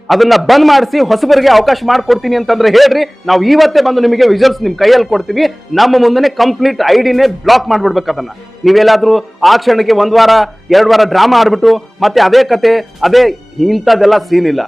ಅದನ್ನ ಬಂದ್ ಮಾಡಿಸಿ ಹೊಸಬರಿಗೆ ಅವಕಾಶ ಮಾಡಿಕೊಡ್ತೀನಿ ಅಂತಂದ್ರೆ ಹೇಳ್ರಿ. ನಾವು ಇವತ್ತೇ ಬಂದು ನಿಮಗೆ ವಿಜುವಲ್ಸ್ ನಿಮ್ ಕೈಯಲ್ಲಿ ಕೊಡ್ತೀವಿ. ನಮ್ಮ ಮುಂದೆ ಕಂಪ್ಲೀಟ್ ಐಡಿನೇ ಬ್ಲಾಕ್ ಮಾಡ್ಬಿಡ್ಬೇಕು ಅದನ್ನ. ನೀವೆಲ್ಲಾದ್ರೂ ಆ ಕ್ಷಣಕ್ಕೆ ಒಂದ್ ವಾರ, ಎರಡು ವಾರ ಡ್ರಾಮಾ ಆಡ್ಬಿಟ್ಟು ಮತ್ತೆ ಅದೇ ಕತೆ, ಅದೇ ಇಂಥದ್ದೆಲ್ಲ ಸೀನ್ ಇಲ್ಲ.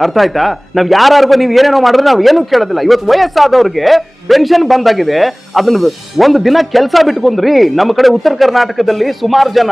ಅರ್ಥ ಆಯ್ತಾ? ನಾವ್ ಯಾರಿಗೂ ನೀವು ಏನೇನೋ ಮಾಡಿದ್ರೆ ನಾವು ಏನು ಕೇಳೋದಿಲ್ಲ. ಇವತ್ತು ವಯಸ್ಸಾದವ್ರಿಗೆ ಪೆನ್ಷನ್ ಬಂದಾಗಿದೆ. ಅದನ್ನ ಒಂದು ದಿನ ಕೆಲಸ ಬಿಟ್ಕೊಂಡ್ರಿ. ನಮ್ಮ ಕಡೆ ಉತ್ತರ ಕರ್ನಾಟಕದಲ್ಲಿ ಸುಮಾರು ಜನ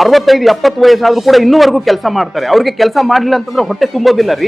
ಅರವತ್ತೈದು, ಎಪ್ಪತ್ತು ವಯಸ್ಸಾದ್ರೂ ಕೂಡ ಇನ್ನೂವರೆಗೂ ಕೆಲಸ ಮಾಡ್ತಾರೆ. ಅವ್ರಿಗೆ ಕೆಲಸ ಮಾಡ್ಲಿಲ್ಲ ಅಂತಂದ್ರೆ ಹೊಟ್ಟೆ ತುಂಬೋದಿಲ್ಲ ರೀ.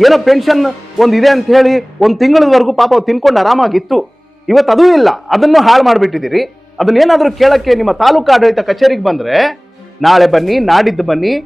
ಏನೋ ಪೆನ್ಷನ್ ಒಂದು ಇದೆ ಅಂತ ಹೇಳಿ ಒಂದ್ ತಿಂಗಳವರೆಗೂ ಪಾಪ ತಿನ್ಕೊಂಡು ಆರಾಮಾಗಿತ್ತು. ಇವತ್ತು ಅದೂ ಇಲ್ಲ. ಅದನ್ನು ಹಾಳು ಅದನ್ನ ಏನಾದ್ರೂ ಕೇಳಕ್ಕೆ ನಿಮ್ಮ ತಾಲೂಕು ಆಡಳಿತ ಕಚೇರಿಗೆ ಬಂದ್ರೆ, ನಾಳೆ ಬನ್ನಿ, ನಾಡಿದ್ದು ಬನ್ನಿ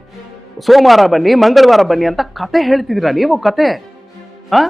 ಸೋಮವಾರ ಬನ್ನಿ, ಮಂಗಳವಾರ ಬನ್ನಿ ಅಂತ ಕತೆ ಹೇಳ್ತಿದ್ದೀರಾ ನೀವು ಕತೆ? ಆ?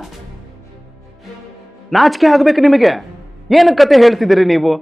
ನಾಚಿಕೆ ಆಗ್ಬೇಕು ನಿಮಗೆ. ಏನು ಕತೆ ಹೇಳ್ತಿದ್ದೀರಿ ನೀವು?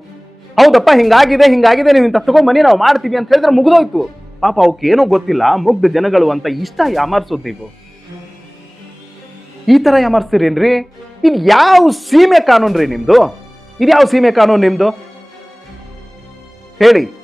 ಹೌದಪ್ಪ, ಹಿಂಗಾಗಿದೆ ಹಿಂಗಾಗಿದೆ ನೀವು ಇಂತ ತಗೊಂಬನ್ನಿ, ನಾವು ಮಾಡ್ತೀವಿ ಅಂತ ಹೇಳಿದ್ರೆ ಮುಗಿದೋಯ್ತು. ಪಾಪ ಅವಕ್ಕೆ ಏನೋ ಗೊತ್ತಿಲ್ಲ ಮುಗ್ಧ ಜನಗಳು ಅಂತ ಇಷ್ಟ ಯಾಮಾರ್ಸೋದು ನೀವು? ಈ ತರ ಯಾಮಾರ್ಸ್ತೀರೇನ್ರಿ ಇದು ಯಾವ ಸೀಮೆ ಕಾನೂನು ರೀ ನಿಮ್ಮದು ಇದು ಯಾವ ಸೀಮೆ ಕಾನೂನು ನಿಮ್ಮದು ಹೇಳಿ.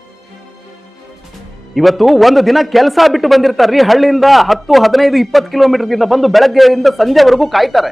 ಇವತ್ತು ಒಂದು ದಿನ ಕೆಲಸ ಬಿಟ್ಟು ಬಂದಿರ್ತಾರ್ರಿ. ಹಳ್ಳಿಯಿಂದ ಹತ್ತು, ಹದಿನೈದು, ಇಪ್ಪತ್ತು ಕಿಲೋಮೀಟರ್ದಿಂದ ಬಂದು ಬೆಳಗ್ಗೆಯಿಂದ ಸಂಜೆವರೆಗೂ ಕಾಯ್ತಾರೆ.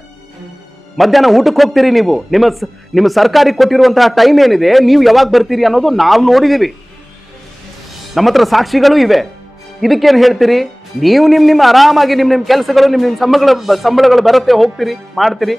ಮಧ್ಯಾಹ್ನ ಊಟಕ್ಕೆ ಹೋಗ್ತೀರಿ ನೀವು. ನಿಮ್ಮ ನಿಮ್ಮ ಸರ್ಕಾರಿ ಕೊಟ್ಟಿರುವಂತಹ ಟೈಮ್ ಏನಿದೆ, ನೀವು ಯಾವಾಗ ಬರ್ತೀರಿ ಅನ್ನೋದು ನಾವು ನೋಡಿದೀವಿ. ನಮ್ಮ ಹತ್ರ ಸಾಕ್ಷಿಗಳು ಇವೆ. ಇದಕ್ಕೇನು ಹೇಳ್ತೀರಿ? ನೀವು ನಿಮ್ಮ ನಿಮ್ಮ ಆರಾಮಾಗಿ ನಿಮ್ಮ ನಿಮ್ಮ ಕೆಲಸಗಳು ನಿಮ್ಮ ನಿಮ್ಮ ಸಂಬಳಗಳು ಸಂಬಳಗಳು ಬರುತ್ತೆ, ಹೋಗ್ತೀರಿ, ಮಾಡ್ತೀರಿ.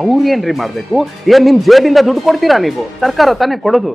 ಅವ್ರು ಏನ್ರಿ ಮಾಡ್ಬೇಕು? ಏನ್ ನಿಮ್ ಜೇಬಿಂದ ದುಡ್ಡು ಕೊಡ್ತೀರಾ ನೀವು? ಸರ್ಕಾರ ತಾನೇ ಕೊಡೋದು.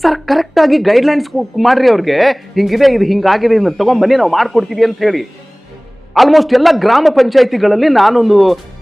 ಸರ್ ಕರೆಕ್ಟಾಗಿ ಗೈಡ್ಲೈನ್ಸ್ ಮಾಡ್ರಿ ಅವ್ರಿಗೆ. ಹಿಂಗಿದೆ, ಇದು ಹಿಂಗಾಗಿದೆ, ಇದನ್ನ ತಗೊಂಬನ್ನಿ, ನಾವು ಮಾಡ್ಕೊಡ್ತೀವಿ ಅಂತ ಹೇಳಿ. ಆಲ್ಮೋಸ್ಟ್ ಎಲ್ಲ ಗ್ರಾಮ ಪಂಚಾಯಿತಿಗಳಲ್ಲಿ ನಾನೊಂದು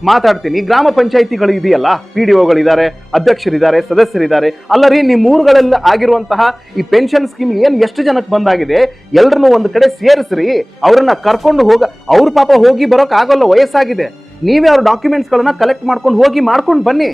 ಮಾತಾಡ್ತೀನಿ. ಗ್ರಾಮ ಪಂಚಾಯಿತಿಗಳು ಇದೆಯಲ್ಲ ಪಿ ಡಿ ಒಗಳಿದ್ದಾರೆ ಅಧ್ಯಕ್ಷರಿದ್ದಾರೆ, ಸದಸ್ಯರಿದ್ದಾರೆ. ಅಲ್ಲ ರೀ ನಿಮ್ಮ ಊರುಗಳಲ್ಲಿ ಆಗಿರುವಂತಹ ಈ ಪೆನ್ಷನ್ ಸ್ಕೀಮ್ ಏನು ಎಷ್ಟು ಜನಕ್ಕೆ ಬಂದಾಗಿದೆ, ಎಲ್ರನ್ನೂ ಒಂದು ಕಡೆ ಸೇರಿಸ್ರಿ. ಅವ್ರನ್ನ ಕರ್ಕೊಂಡು ಹೋಗ, ಅವ್ರ ಪಾಪ ಹೋಗಿ ಬರೋಕ್ಕಾಗಲ್ಲ ವಯಸ್ಸಾಗಿದೆ. ನೀವೇ ಅವ್ರ ಡಾಕ್ಯುಮೆಂಟ್ಸ್ಗಳನ್ನ ಕಲೆಕ್ಟ್ ಮಾಡ್ಕೊಂಡು ಹೋಗಿ ಮಾಡ್ಕೊಂಡು ಬನ್ನಿ.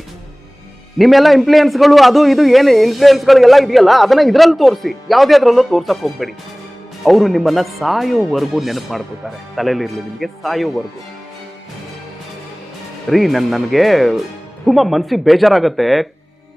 ನಿಮ್ಮೆಲ್ಲ ಇನ್ಫ್ಲೂಯೆನ್ಸ್ಗಳು ಅದು ಇದು ಏನು ಇನ್ಫ್ಲೂಯೆನ್ಸ್ಗಳು ಎಲ್ಲ ಇದೆಯಲ್ಲ, ಅದನ್ನ ಇದರಲ್ಲಿ ತೋರಿಸಿ. ಯಾವುದೇ ಅದರಲ್ಲೂ ತೋರ್ಸಕ್ ಹೋಗ್ಬೇಡಿ. ಅವರು ನಿಮ್ಮನ್ನ ಸಾಯೋವರೆಗೂ ನೆನಪು ಮಾಡ್ಕೋತಾರೆ ತಲೆಯಲ್ಲಿರಲಿ ನಿಮಗೆ ಸಾಯೋವರೆಗೂ. ರೀ, ನನ್, ನನಗೆ ತುಂಬಾ ಮನ್ಸಿಗೆ ಬೇಜಾರಾಗತ್ತೆ.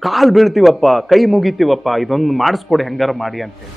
ಕಾಲು ಬೀಳ್ತೀವಪ್ಪ, ಕೈ ಮುಗಿತೀವಪ್ಪ, ಇದೊಂದು ಮಾಡಿಸ್ಕೊಡಿ, ಹೆಂಗಾರ ಮಾಡಿ ಅಂತೇಳಿ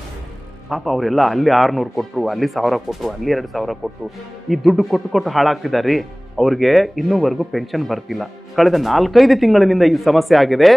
ಪಾಪ ಅವರೆಲ್ಲ ಅಲ್ಲಿ ಆರ್ನೂರು ಕೊಟ್ಟರು ಅಲ್ಲಿ ಸಾವಿರ ಕೊಟ್ಟರು ಅಲ್ಲಿ ಎರಡು ಸಾವಿರ ಕೊಟ್ಟರು ಈ ದುಡ್ಡು ಕೊಟ್ಟು ಕೊಟ್ಟು ಹಾಳಾಗ್ತಿದಾರ್ರಿ ಅವ್ರಿಗೆ ಇನ್ನೂವರೆಗೂ ಪೆನ್ಷನ್ ಬರ್ತಿಲ್ಲ. ಕಳೆದ ನಾಲ್ಕೈದು ತಿಂಗಳಿನಿಂದ ಈ ಸಮಸ್ಯೆ ಆಗಿದೆ.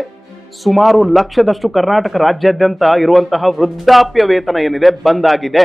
ಸುಮಾರು ಲಕ್ಷದಷ್ಟು ಕರ್ನಾಟಕ ರಾಜ್ಯಾದ್ಯಂತ ಇರುವಂತಹ ವೃದ್ಧಾಪ್ಯ ವೇತನ ಏನಿದೆ ಬಂದ್ ಆಗಿದೆ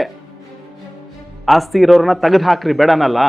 ಆಸ್ತಿ ಇರೋರನ್ನ ತೆಗೆದು ಹಾಕ್ರಿ, ಬೇಡನಲ್ಲ.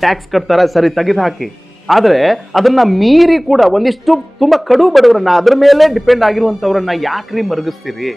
ಟ್ಯಾಕ್ಸ್ ಕಟ್ತಾರ, ಸರಿ, ತೆಗೆದು ಹಾಕಿ. ಆದ್ರೆ ಅದನ್ನ ಮೀರಿ ಕೂಡ ಒಂದಿಷ್ಟು ತುಂಬಾ ಕಡು ಬಡವರನ್ನ ಅದ್ರ ಮೇಲೆ ಡಿಪೆಂಡ್ ಆಗಿರುವಂತವ್ರನ್ನ ಯಾಕ್ರಿ ಮರಗಿಸ್ತೀರಿ?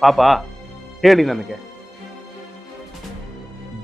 ಪಾಪ, ಹೇಳಿ ನನಗೆ.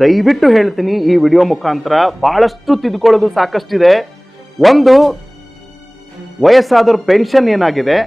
ದಯವಿಟ್ಟು ಹೇಳ್ತೀನಿ ಈ ವಿಡಿಯೋ ಮುಖಾಂತರ ಬಹಳಷ್ಟು ತಿದ್ಕೊಳ್ಳೋದು ಸಾಕಷ್ಟಿದೆ. ಒಂದು, ವಯಸ್ಸಾದವ್ರ ಪೆನ್ಷನ್ ಏನಾಗಿದೆ?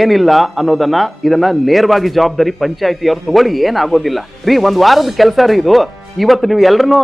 ಏನಿಲ್ಲ ಅನ್ನೋದನ್ನ ಇದನ್ನ ನೇರವಾಗಿ ಜವಾಬ್ದಾರಿ ಪಂಚಾಯತಿಯವ್ರು ತಗೊಳ್ಳಿ, ಏನಾಗೋದಿಲ್ಲ. ರೀ, ಒಂದು ವಾರದ ಕೆಲಸ ರೀ ಇದು. ಇವತ್ತು ನೀವು ಎಲ್ಲರನ್ನೂ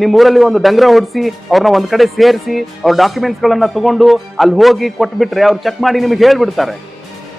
ನಿಮ್ಮ ಊರಲ್ಲಿ ಒಂದು ಡಂಗ್ರ ಹೊಡಿಸಿ ಅವ್ರನ್ನ ಒಂದ್ ಕಡೆ ಸೇರಿಸಿ, ಅವ್ರ ಡಾಕ್ಯುಮೆಂಟ್ಸ್ ಗಳನ್ನ ತಗೊಂಡು ಅಲ್ಲಿ ಹೋಗಿ ಕೊಟ್ಬಿಟ್ರೆ ಅವ್ರು ಚೆಕ್ ಮಾಡಿ ನಿಮ್ಗೆ ಹೇಳ್ಬಿಡ್ತಾರೆ.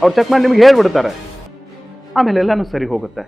ಅವ್ರು ಚೆಕ್ ಮಾಡಿ ನಿಮ್ಗೆ ಹೇಳ್ಬಿಡ್ತಾರೆ. ಆಮೇಲೆ ಎಲ್ಲಾನು ಸರಿ ಹೋಗುತ್ತೆ.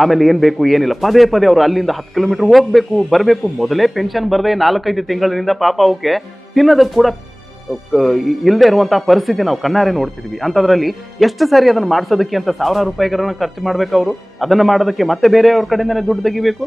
ಆಮೇಲೆ ಏನ್ ಬೇಕು, ಏನಿಲ್ಲ. ಪದೇ ಪದೇ ಅವ್ರು ಅಲ್ಲಿಂದ ಹತ್ತು ಕಿಲೋಮೀಟರ್ ಹೋಗ್ಬೇಕು, ಬರಬೇಕು. ಮೊದಲೇ ಪೆನ್ಷನ್ ಬರದೆ ನಾಲ್ಕೈದು ತಿಂಗಳಿನಿಂದ ಪಾಪ ಅವಕ್ಕೆ ತಿನ್ನೋದಕ್ಕೆ ಕೂಡ ಇಲ್ಲದೆ ಇರುವಂತಹ ಪರಿಸ್ಥಿತಿ ನಾವು ಕಣ್ಣಾರೆ ನೋಡ್ತಿದ್ವಿ. ಅಂತದ್ರಲ್ಲಿ ಎಷ್ಟು ಸಾರಿ ಅದನ್ನ ಮಾಡಿಸೋದಕ್ಕೆ ಅಂತ ಸಾವಿರಾರು ರೂಪಾಯಿಗಳನ್ನ ಖರ್ಚು ಮಾಡ್ಬೇಕು ಅವರು. ಅದನ್ನ ಮಾಡೋದಕ್ಕೆ ಮತ್ತೆ ಬೇರೆಯವ್ರ ಕಡೆಯಿಂದನೇ ದುಡ್ಡು ತೆಗಿಬೇಕು.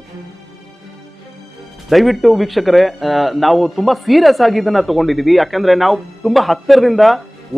ದಯವಿಟ್ಟು ವೀಕ್ಷಕರೇ ನಾವು ತುಂಬಾ ಸೀರಿಯಸ್ ಆಗಿ ಇದನ್ನ ತಗೊಂಡಿದೀವಿ. ಯಾಕಂದ್ರೆ ನಾವು ತುಂಬಾ ಹತ್ತಿರದಿಂದ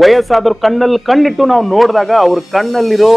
ವಯಸ್ಸಾದವ್ರ ಕಣ್ಣಲ್ಲಿ ಕಣ್ಣಿಟ್ಟು ನಾವು ನೋಡಿದಾಗ ಅವ್ರ ಕಣ್ಣಲ್ಲಿರೋ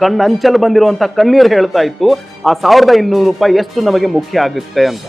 ಕಣ್ಣು ಅಂಚಲು ಬಂದಿರುವಂಥ ಕಣ್ಣೀರು ಹೇಳ್ತಾ ಇತ್ತು, ಆ ಸಾವಿರದ ಇನ್ನೂರು ರೂಪಾಯಿ ಎಷ್ಟು ನಮಗೆ ಮುಖ್ಯ ಆಗುತ್ತೆ ಅಂತ.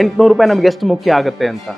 ಎಂಟುನೂರು ರೂಪಾಯಿ ನಮ್ಗೆ ಎಷ್ಟು ಮುಖ್ಯ ಆಗುತ್ತೆ ಅಂತ.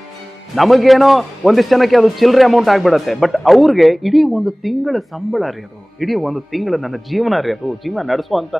ನಮಗೇನೋ ಒಂದಿಷ್ಟು ಜನಕ್ಕೆ ಅದು ಚಿಲ್ಲರೆ ಅಮೌಂಟ್ ಆಗಿಬಿಡತ್ತೆ ಬಟ್ ಅವ್ರಿಗೆ ಇಡೀ ಒಂದು ತಿಂಗಳ ಸಂಬಳ ರೀ ಅದು. ಇಡೀ ಒಂದು ತಿಂಗಳ ನನ್ನ ಜೀವನ ರೀ ಅದು. ಜೀವನ ನಡೆಸುವಂತ,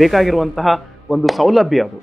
ಬೇಕಾಗಿರುವಂತಹ ಒಂದು ಸೌಲಭ್ಯ ಅದು.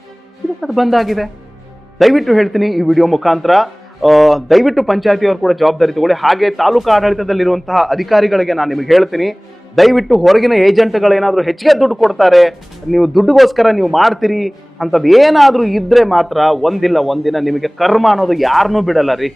ಅದು ಬಂದಾಗಿದೆ. ದಯವಿಟ್ಟು ಹೇಳ್ತೀನಿ ಈ ವಿಡಿಯೋ ಮುಖಾಂತರ. ದಯವಿಟ್ಟು ಪಂಚಾಯತಿಯವರು ಕೂಡ ಜವಾಬ್ದಾರಿ ತಗೊಳ್ಳಿ. ಹಾಗೆ ತಾಲೂಕು ಆಡಳಿತದಲ್ಲಿರುವಂತಹ ಅಧಿಕಾರಿಗಳಿಗೆ ನಾನು ನಿಮಗೆ ಹೇಳ್ತೀನಿ. ದಯವಿಟ್ಟು ಹೊರಗಿನ ಏಜೆಂಟ್ಗಳೇನಾದರೂ ಹೆಚ್ಚಿಗೆ ದುಡ್ಡು ಕೊಡ್ತಾರೆ, ನೀವು ದುಡ್ಡುಗೋಸ್ಕರ ನೀವು ಮಾಡ್ತೀರಿ ಅಂಥದ್ದು ಏನಾದರೂ ಇದ್ದರೆ ಮಾತ್ರ ಒಂದಿಲ್ಲ ಒಂದಿನ ನಿಮಗೆ ಕರ್ಮ ಅನ್ನೋದು ಯಾರನ್ನೂ ಬಿಡಲ್ಲ ರೀ.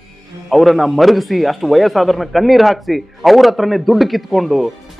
ಅವರನ್ನು ಮರುಗಿಸಿ, ಅಷ್ಟು ವಯಸ್ಸಾದ್ರನ್ನ ಕಣ್ಣೀರು ಹಾಕಿಸಿ, ಅವ್ರ ಹತ್ರನೇ ದುಡ್ಡು ಕಿತ್ಕೊಂಡು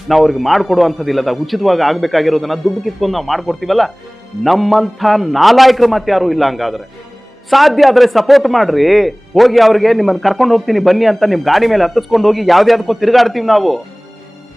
ನಾವು ಅವ್ರಿಗೆ ಮಾಡಿಕೊಡುವಂಥದ್ದಿಲ್ಲದ ಉಚಿತವಾಗಿ ಆಗಬೇಕಾಗಿರೋದನ್ನ ದುಡ್ಡು ಕಿತ್ಕೊಂಡು ನಾವು ಮಾಡ್ಕೊಡ್ತೀವಲ್ಲ? ನಮ್ಮಂಥ ನಾಲಾಯಕರು ಮತ್ತೆ ಯಾರು ಇಲ್ಲ ಹಂಗಾದ್ರೆ. ಸಾಧ್ಯ ಆದರೆ ಸಪೋರ್ಟ್ ಮಾಡ್ರಿ. ಹೋಗಿ ಅವ್ರಿಗೆ ನಿಮ್ಮನ್ನು ಕರ್ಕೊಂಡು ಹೋಗ್ತೀನಿ ಬನ್ನಿ ಅಂತ ನಿಮ್ಮ ಗಾಡಿ ಮೇಲೆ ಹತ್ತಿಸ್ಕೊಂಡು ಹೋಗಿ ಯಾವ್ದು ಅದಕ್ಕೂ ತಿರುಗಾಡ್ತೀವಿ ನಾವು.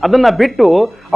ಅದನ್ನ ಬಿಟ್ಟು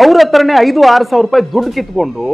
ಅವ್ರ ಹತ್ರನೇ ಐದು, ಆರು ಸಾವಿರ ರೂಪಾಯಿ ದುಡ್ಡು ಕಿತ್ಕೊಂಡು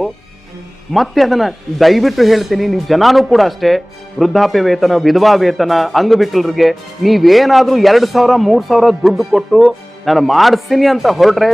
ಮತ್ತೆ ಅದನ್ನ ದಯವಿಟ್ಟು ಹೇಳ್ತೀನಿ, ನೀವು ಜನಾನು ಕೂಡ ಅಷ್ಟೇ, ವೃದ್ಧಾಪ್ಯ ವೇತನ, ವಿಧವಾ ವೇತನ, ಅಂಗವಿಕಲರಿಗೆ ನೀವೇನಾದ್ರೂ ಎರಡು ಸಾವಿರ, ಮೂರು ಸಾವಿರ ದುಡ್ಡು ಕೊಟ್ಟು ನಾನು ಮಾಡಿಸ್ತೀನಿ ಅಂತ ಹೊರಟ್ರೆ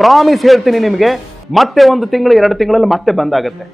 ಪ್ರಾಮಿಸ್ ಹೇಳ್ತೀನಿ ನಿಮಗೆ, ಮತ್ತೆ ಒಂದು ತಿಂಗಳು, ಎರಡು ತಿಂಗಳಲ್ಲಿ ಮತ್ತೆ ಬಂದಾಗತ್ತೆ.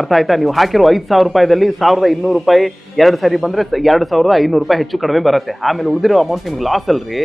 ಅರ್ಥ ಆಯ್ತಾ? ನೀವು ಹಾಕಿರೋ ಐದು ಸಾವಿರ ರೂಪಾಯಿದಲ್ಲಿ ಸಾವಿರದ ಇನ್ನೂರು ರೂಪಾಯಿ ಎರಡು ಸರಿ ಬಂದ್ರೆ ಎರಡು ಸಾವಿರದ ಐನೂರು ರೂಪಾಯಿ ಹೆಚ್ಚು ಕಡಿಮೆ ಬರುತ್ತೆ. ಆಮೇಲೆ ಉಳಿದಿರೋ ಅಮೌಂಟ್ ನಿಮ್ಗೆ ಲಾಸ್ ಅಲ್ರಿ.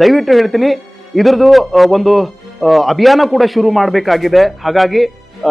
ದಯವಿಟ್ಟು ಹೇಳ್ತೀನಿ ಇದ್ರದ್ದು ಒಂದು ಅಭಿಯಾನ ಕೂಡ ಶುರು ಮಾಡಬೇಕಾಗಿದೆ. ಹಾಗಾಗಿ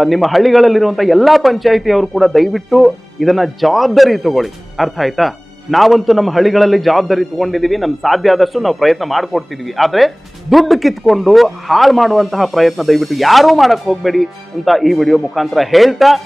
ನಿಮ್ಮ ಹಳ್ಳಿಗಳಲ್ಲಿರುವಂಥ ಎಲ್ಲಾ ಪಂಚಾಯಿತಿಯವರು ಕೂಡ ದಯವಿಟ್ಟು ಇದನ್ನ ಜವಾಬ್ದಾರಿ ತಗೊಳ್ಳಿ. ಅರ್ಥ ಆಯ್ತಾ? ನಾವಂತೂ ನಮ್ಮ ಹಳ್ಳಿಗಳಲ್ಲಿ ಜವಾಬ್ದಾರಿ ತಗೊಂಡಿದೀವಿ. ನಮ್ಗೆ ಸಾಧ್ಯ ಆದಷ್ಟು ನಾವು ಪ್ರಯತ್ನ ಮಾಡ್ಕೊಡ್ತಿದ್ವಿ. ಆದ್ರೆ, ದುಡ್ಡು ಕಿತ್ಕೊಂಡು ಹಾಳು ಮಾಡುವಂತಹ ಪ್ರಯತ್ನ ದಯವಿಟ್ಟು ಯಾರೂ ಮಾಡಕ್ ಹೋಗಬೇಡಿ ಅಂತ ಈ ವಿಡಿಯೋ ಮುಖಾಂತರ ಹೇಳ್ತಾ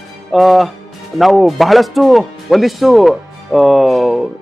ನಾವು ಬಹಳಷ್ಟು, ಒಂದಿಷ್ಟು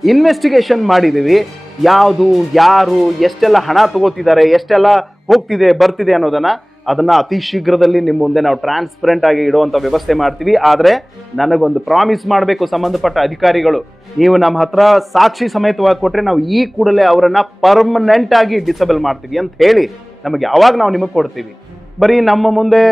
ಇನ್ವೆಸ್ಟಿಗೇಷನ್ ಮಾಡಿದ್ದೀವಿ ಯಾವುದು, ಯಾರು, ಎಷ್ಟೆಲ್ಲ ಹಣ ತಗೋತಿದ್ದಾರೆ, ಎಷ್ಟೆಲ್ಲ ಹೋಗ್ತಿದೆ, ಬರ್ತಿದೆ ಅನ್ನೋದನ್ನ ಅದನ್ನ ಅತಿ ಶೀಘ್ರದಲ್ಲಿ ನಿಮ್ಮ ಮುಂದೆ ನಾವು ಟ್ರಾನ್ಸ್ಪರೆಂಟ್ ಆಗಿ ಇಡುವಂತ ವ್ಯವಸ್ಥೆ ಮಾಡ್ತೀವಿ. ಆದರೆ ನನಗೊಂದು ಪ್ರಾಮಿಸ್ ಮಾಡಬೇಕು ಸಂಬಂಧಪಟ್ಟ ಅಧಿಕಾರಿಗಳು. ನೀವು ನಮ್ಮ ಹತ್ರ ಸಾಕ್ಷಿ ಸಮೇತವಾಗಿ ಕೊಟ್ಟರೆ ನಾವು ಈ ಕೂಡಲೇ ಅವರನ್ನು ಪರ್ಮನೆಂಟ್ ಆಗಿ ಡಿಸಬಲ್ ಮಾಡ್ತೀವಿ ಅಂತ ಹೇಳಿ ನಮಗೆ ಅವಾಗ ನಾವು ನಿಮಗೆ ಕೊಡ್ತೀವಿ. ಬರೀ ನಮ್ಮ ಮುಂದೆ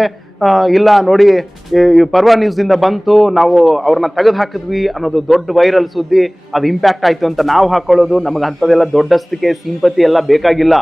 ಇಲ್ಲ ನೋಡಿ ಪರ್ವಾ ಪರ್ವ ನ್ಯೂಸ್ ಇಂದ ಬಂತು, ನಾವು ಅವ್ರನ್ನ ತೆಗೆದು ಹಾಕಿದ್ವಿ ಅನ್ನೋದು ದೊಡ್ಡ ವೈರಲ್ ಸುದ್ದಿ, ಅದು ಇಂಪ್ಯಾಕ್ಟ್ ಆಯ್ತು ಅಂತ ನಾವು ಹಾಕೊಳ್ಳೋದು, ನಮಗೆ ಅಂಥದ್ದೆಲ್ಲ ದೊಡ್ಡಸ್ತಿಕೆ, ಸಿಂಪತಿ ಎಲ್ಲ ಬೇಕಾಗಿಲ್ಲ.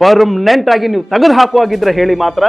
ಪರ್ಮನೆಂಟ್ ಆಗಿ ನೀವು ತೆಗೆದು ಹಾಕುವಾಗಿದ್ರೆ ಹೇಳಿ ಮಾತ್ರ,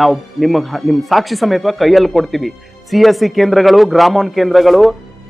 ನಾವು ನಿಮ್ಮ ನಿಮ್ಮ ಸಾಕ್ಷಿ ಸಮೇತ ಕೈಯಲ್ಲಿ ಕೊಡ್ತೀವಿ. ಸಿ ಎಸ್ ಸಿ ಕೇಂದ್ರಗಳು, ಗ್ರಾಮೋನ್ ಕೇಂದ್ರಗಳು,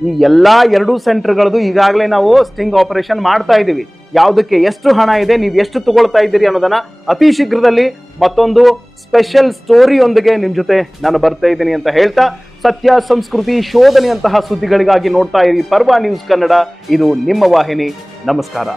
ಈ ಎಲ್ಲ ಎರಡೂ ಸೆಂಟರ್ಗಳದ್ದು ಈಗಾಗಲೇ ನಾವು ಸ್ಟಿಂಗ್ ಆಪರೇಷನ್ ಮಾಡ್ತಾ ಇದ್ದೀವಿ. ಯಾವುದಕ್ಕೆ ಎಷ್ಟು ಹಣ ಇದೆ, ನೀವು ಎಷ್ಟು ತಗೊಳ್ತಾ ಇದ್ದೀರಿ ಅನ್ನೋದನ್ನ ಅತಿ ಶೀಘ್ರದಲ್ಲಿ ಮತ್ತೊಂದು ಸ್ಪೆಷಲ್ ಸ್ಟೋರಿಯೊಂದಿಗೆ ನಿಮ್ ಜೊತೆ ನಾನು ಬರ್ತಾ ಇದ್ದೀನಿ ಅಂತ ಹೇಳ್ತಾ, ಸತ್ಯ, ಸಂಸ್ಕೃತಿ, ಶೋಧನೆಯಂತಹ ಸುದ್ದಿಗಳಿಗಾಗಿ ನೋಡ್ತಾ ಇರಿ ಪರ್ವ ನ್ಯೂಸ್ ಕನ್ನಡ, ಇದು ನಿಮ್ಮ ವಾಹಿನಿ. ನಮಸ್ಕಾರ.